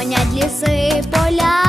гонять ліси поля,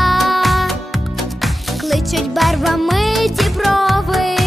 кличуть барвами діброви,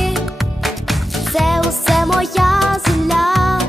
це усе моя земля,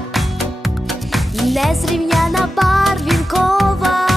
незрівняна барвінкова,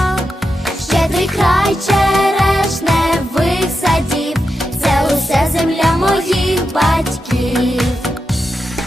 щедрий край черешне висадів, це усе земля моїх батьків,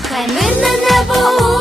хай мирне небо.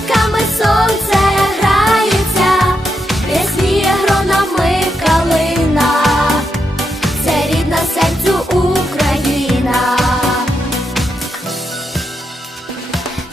Промінчиками сонце грається, рясніє гронами калина це рідна серцю Україна.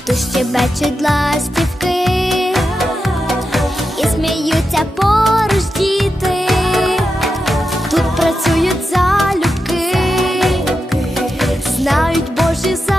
Тут щебечуть ластівки і сміються поруч діти. Тут працюють залюбки, знають Божі заповіти,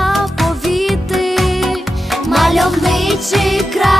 мальовничий край